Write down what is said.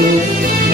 Música